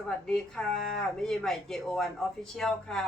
สวัสดีค่ะไม่ใช่ใหม่ JO1 Official ค่ะ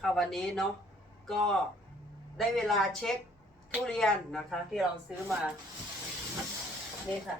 ค่ะวันนี้เนาะก็ได้เวลาเช็คทุเรียนนะคะ ที่เราซื้อมา นี่ค่ะ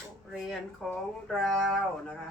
ทุเรียนของเรานะคะ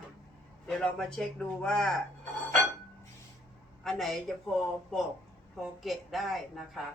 เดี๋ยวเรามาเช็คดูว่า อันไหนจะพอปกพอเกะได้นะคะ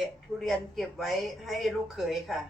ก็บทุเรียนเก็บไว้ให้ลูกเขยค่ะ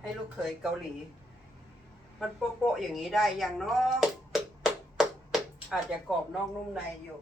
ให้ลูกเขยเกาหลี มันโป๊ะๆอย่างนี้ได้ยังเนาะอาจจะกรอบนอกนุ่มในอยู่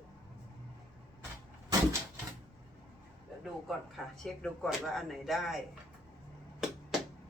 เดี๋ยวดูก่อนค่ะ เช็คดูก่อนว่าอันไหนได้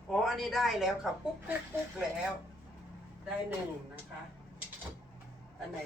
อ๋ออันนี้ได้แล้วค่ะ ปุ๊บปุ๊บปุ๊บแล้ว ได้หนึ่งนะคะ อันไหน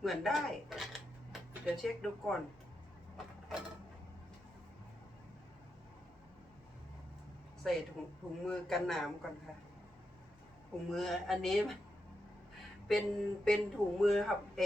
เหมือนได้ เดี๋ยวเช็คดูก่อน ใส่ถุงถุงมือกันหนามก่อนค่ะ ถุงมืออันนี้ เป็นเป็นถุงมือครับเอ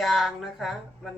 ยางนะคะ มัน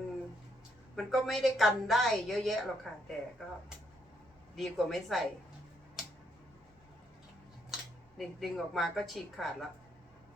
มันก็ไม่ได้กันได้เยอะแยะหรอกค่ะ แต่ก็ดีกว่าไม่ใส่ ดึงออกมาก็ฉีกขาดแล้ว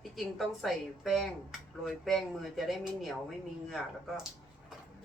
ที่จริงต้องใส่แป้งโรยแป้งมือจะได้ไม่เหนียวไม่มีเหงื่อแล้วก็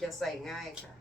จะใส่ง่ายค่ะ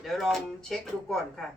เดี๋ยวลองเช็คดูก่อนค่ะ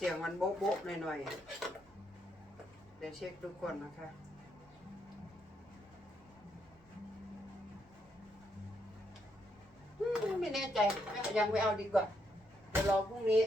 เสียงมันโบ๊ะโบ๊ะหน่อยๆ เดี๋ยวเช็คดูก่อนนะคะ ไม่แน่ใจยังไม่เอาดีกว่า เดี๋ยวรอพรุ่งนี้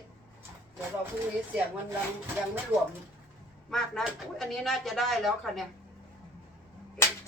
เดี๋ยวรอพรุ่งนี้เสียงมันยังยังไม่หลวมมากนะอุ้ยอันนี้น่าจะได้แล้วค่ะเนี่ย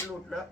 หลุดแล้ว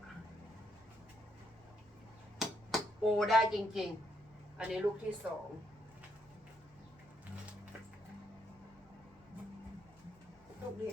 โอ้ได้จริง ๆ อันนี้ลูกที่สอง กนี้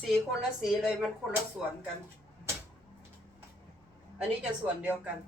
สีคนละสีเลยมันคนละสวนกัน อันนี้จะสวนเดียวกัน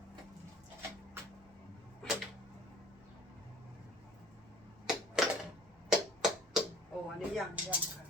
โอ้อันนี้ยังยังค่ะ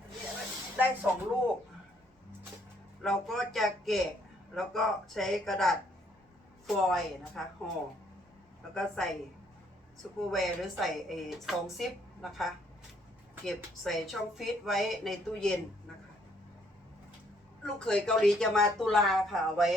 อันนี้ ได้สองลูก เราก็จะแกะแล้วก็ใช้กระดาษฟอยล์นะคะห่อแล้วก็ใส่ซูเปอร์แวร์หรือใส่ไอ้สองซิปนะคะ เก็บใส่ช่องฟรีซไว้ในตู้เย็นนะคะ ลูกเขยเกาหลีจะมาตุลาค่ะเอาไว้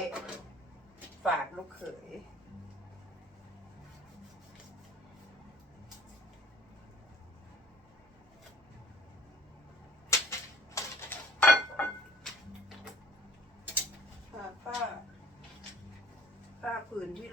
ฝากลูกเขย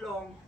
long.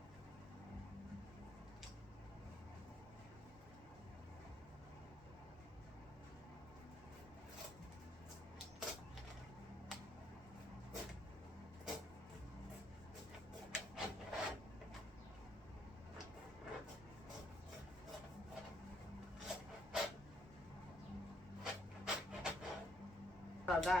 เราได้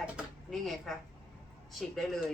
นี่ไงคะฉีกได้เลย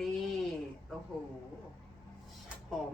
นี่ โอ้โห หอม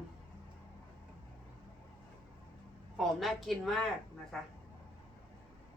หอมน่ากินมากนะคะ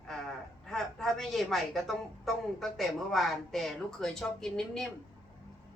อ่าถ้าถ้าไม่ใหญ่ใหม่ก็ต้องต้องตั้งแต่เมื่อวาน แต่ลูกเคยชอบกินนิ่ม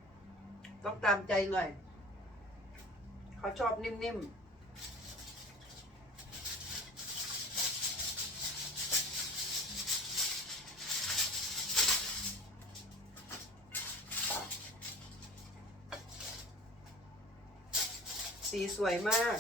ๆ ต้องตามใจหน่อย เขาชอบนิ่มๆ สีสวยมาก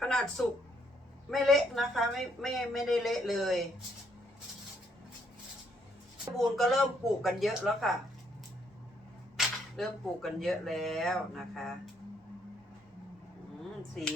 ขนาดสุกไม่เละนะคะ ไม่ไม่ไม่ได้เละเลยบูนก็เริ่มปลูกกันเยอะแล้วค่ะ เริ่มปลูกกันเยอะแล้วนะคะสี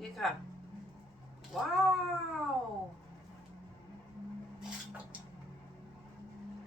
นี่ค่ะ ว้าว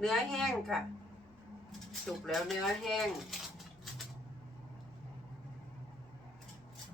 เนื้อแห้งค่ะ สุกแล้วเนื้อแห้ง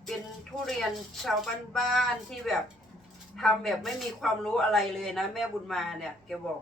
เป็นทุเรียนชาวบ้านๆที่แบบทำแบบไม่มีความรู้อะไรเลยนะ แม่บุญมาเนี่ยแกบอก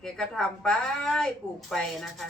แกก็ทำไปปลูกไปนะคะ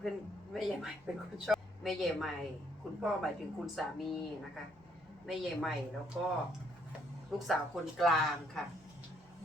เป็นแม่ใหญ่ใหม่เป็นคนชอบแม่ใหญ่ใหม่ คุณพ่อหมายถึงคุณสามีนะคะแม่ใหญ่ใหม่แล้วก็ลูกสาวคนกลางค่ะ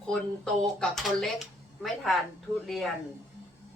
คนโตกับคนเล็กไม่ทานทุเรียน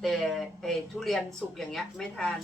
แต่เออทุเรียนสุกอย่างเงี้ย ไม่ทาน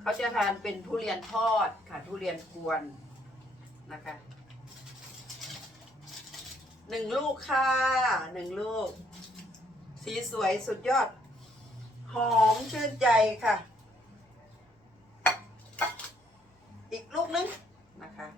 เขาจะทานเป็นทุเรียนทอดค่ะทุเรียนกวนนะคะหนึ่งลูกค่ะหนึ่งลูก สีสวยสุดยอด หอมชื่นใจค่ะ อีกลูกนึงนะคะ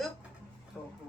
อึ๊บโอ้โห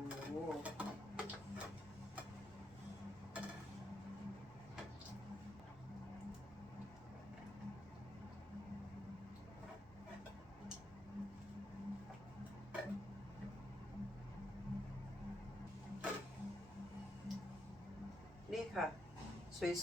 นี่ค่ะ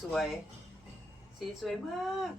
สวยๆ สีสวยมาก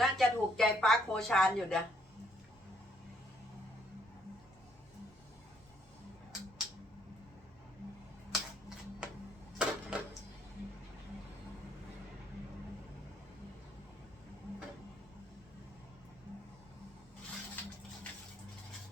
น่าจะถูกใจปาร์คโฮ ชานอยู่นะ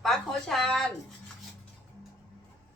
ปาร์คโฮชาน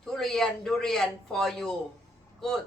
ทุเรียนดุเรียน for you good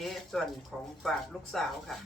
นี้ส่วนของฝากลูกสาวค่ะ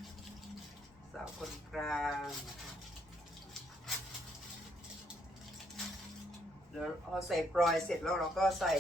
สาวคนกลางเดี๋ยวเอาใส่ปลอยเสร็จแล้วเราก็ใส่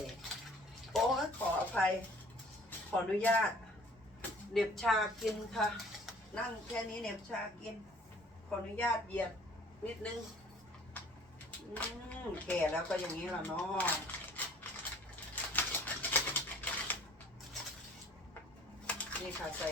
โอ้ขออภัย ขออนุญาตเน็บชากินค่ะ นั่งแค่นี้เน็บชากิน ขออนุญาตเหยียดนิดนึง อืมแก่แล้วก็อย่างนี้ละเนาะ นี่ค่ะใส่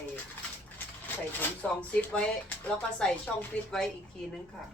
ใส่ถุงซองซิปไว้ แล้วก็ใส่ช่องฟิตไว้อีกทีนึงค่ะ